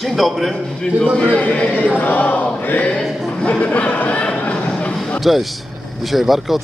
Dzień dobry. Cześć, dzisiaj warkot.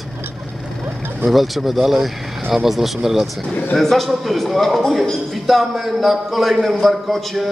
My walczymy dalej, a was zapraszam na relację. E, Zacznę od turystów. A ogólnie witamy na kolejnym warkocie.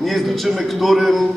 Nie zliczymy którym.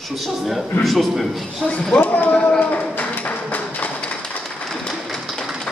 Szóstym, nie? Szóstym.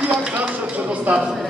I jak zawsze przedostatnim.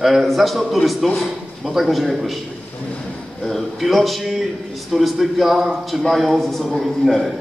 E, Zacznę od turystów, bo tak będzie najprościej. Piloci z turystyka czy mają ze sobą itinery?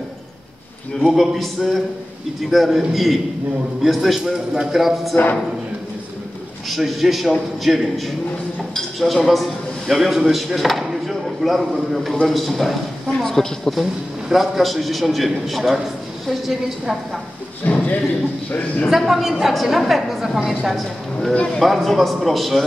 Długopisy, itinery i jesteśmy na kratce 69. Przepraszam Was, ja wiem, że to jest śmieszne, nie wziąłem okularów, będę miał problemy z czytaniem. Skoczysz potem? Kratka 69, tak? 6-9 kratka. Zapamiętacie, na pewno zapamiętacie. E, Bardzo Was proszę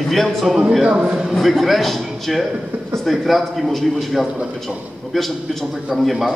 i wiem co mówię, wykreślcie z tej kratki możliwość wiatru na pieczątku. Po pierwsze pieczątek tam nie ma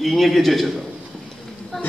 i nie wiedziecie tam.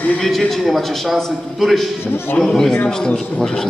Nie wiedziecie, nie macie szansy, się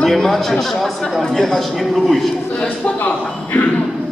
nie macie szansy tam wjechać, nie próbujcie.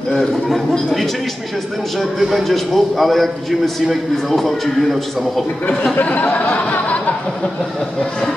E, Liczyliśmy się z tym, że Ty będziesz mógł, ale jak widzimy Simek nie zaufał Ci i nie dał Ci samochodu.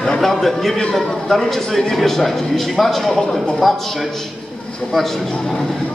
Naprawdę, nie wiem, darujcie sobie, nie wjeżdżajcie. Jeśli macie ochotę popatrzeć, popatrzeć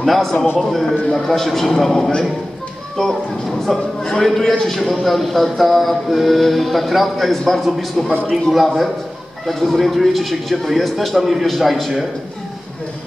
na samochody na trasie przyprawowej, to zorientujecie się, bo ta, ta, ta, y, ta kratka jest bardzo blisko parkingu Lawet, także zorientujecie się, gdzie to jest. Też tam nie wjeżdżajcie,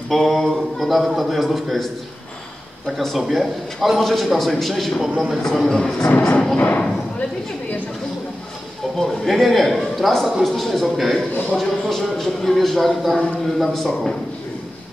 bo, bo nawet ta dojazdówka jest taka sobie, ale możecie tam sobie przejść i pooglądać, co oni robią ze swoim samochodem. Ale wy nie wyjeżdżacie w ogóle. Nie, nie, nie. Trasa turystyczna jest ok. Chodzi o to, że, żeby nie wjeżdżali tam y, na wysoką.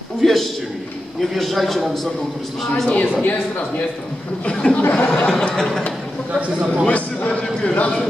Uwierzcie mi, nie wjeżdżajcie na wysoką turystyczną A nie, samochodem. nie strasz, nie strasz. Łysy będzie pierwszy.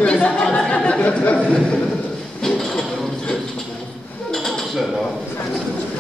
Dobrze, no.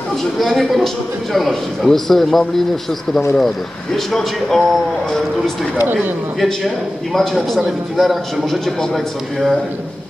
Dobrze, to ja nie ponoszę odpowiedzialności za to. Łysy, mam liny, wszystko damy radę. Jeśli chodzi o e, turystykę, wie, wiecie i macie napisane w itinerach, że możecie pobrać sobie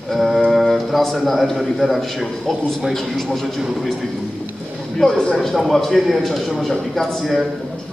e, trasę na Elberidera dzisiaj od 8, czyli już możecie do 22. To jest jakieś tam ułatwienie, trzeba ściągnąć aplikację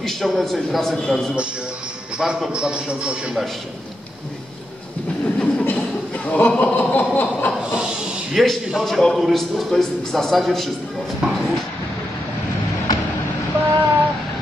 i ściągnąć sobie trasę, która nazywa się Warkok 2018. Jeśli chodzi o turystów, to jest w zasadzie wszystko.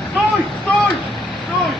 Stój! Stój! Stój!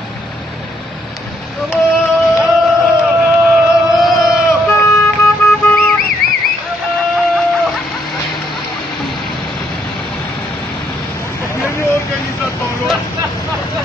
Imieniu organizatorów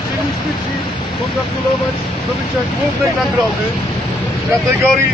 chcieliśmy Ci pogratulować zdobycia głównej nagrody w kategorii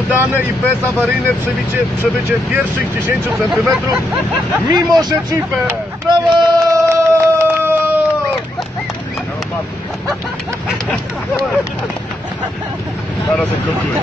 udane i bezawaryjne przebycie, przebycie pierwszych 10 cm mimo że. Brawo!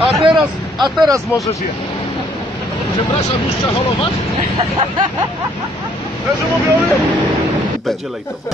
A teraz, a teraz możesz jechać. Przepraszam, już holować? Mówiony? Będzie lejtowo.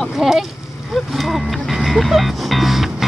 Okay.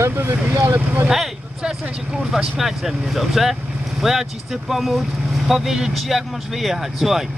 Zęby wybija, ale piwa nie... Ej, przestań się kurwa śmiać ze mnie, dobrze? Bo ja ci chcę pomóc, powiedzieć ci jak masz wyjechać, słuchaj.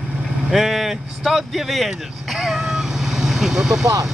Yy, stąd nie wyjedziesz. No to pan.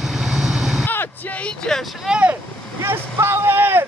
A, gdzie idziesz? Ej, jest power!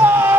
O!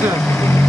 Good.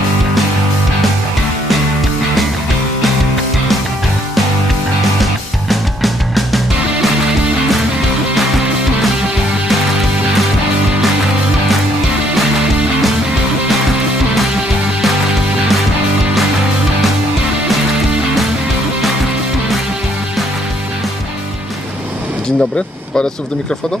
Dzień dobry. Parę słów do mikrofonu?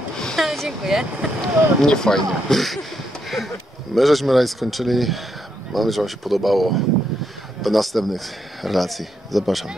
Dziękuję. Nie fajnie. My żeśmy rajd skończyli. Mamy, że Wam się podobało. Do następnych relacji. Zapraszam.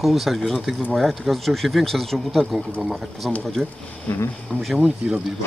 kołysać, wiesz, na tych wybojach, tylko zaczął się większe, zaczął butelką kurwa machać po samochodzie. Mhm. Musiał uńki robić, bo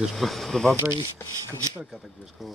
wiesz, prowadzę i butelka tak wiesz, koło.